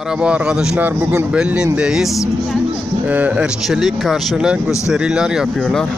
Merhaba arkadaşlar bugün Berlin'deyiz. Ee, erçelik karşılığı gösteriler yapıyorlar.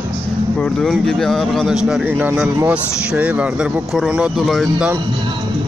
Gördüğün gibi arkadaşlar inanılmaz şey vardır. Bu korona dolayından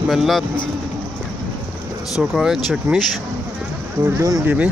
millet sokağa çıkmış. Gördüğün gibi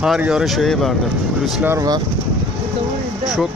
her yarı şey vardır. Turistler var. Çok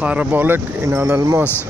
karabalık inanılmaz.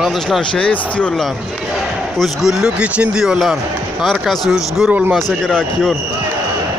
Arkadaşlar şey istiyorlar. Özgürlük için diyorlar. Herkes özgür olması gerekiyor.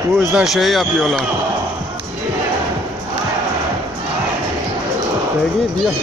Bu yüzden şey yapıyorlar. Peki diyor.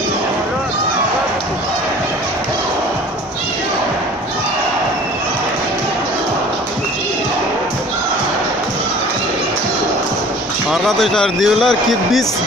Arkadaşlar diyorlar ki biz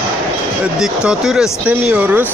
diktatör istemiyoruz.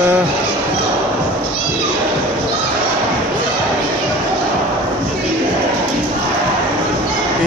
E,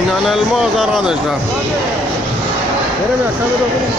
İnanılmaz arkadaşlar. Nereye ya kamera bakın.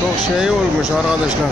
Çok şey olmuş arkadaşlar.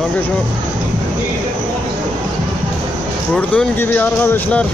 Danke schön. Gördüğün gibi arkadaşlar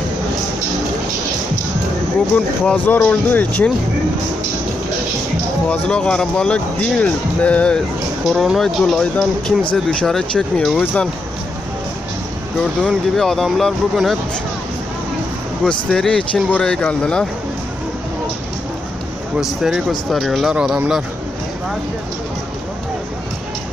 bugün pazar olduğu için fazla karabalık değil ve korona dolayından kimse dışarı çekmiyor. O yüzden gördüğün gibi adamlar bugün hep gösteri için buraya geldiler. Gösteri gösteriyorlar adamlar.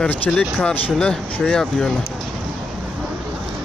Irkçılık karşılığı şey yapıyorlar.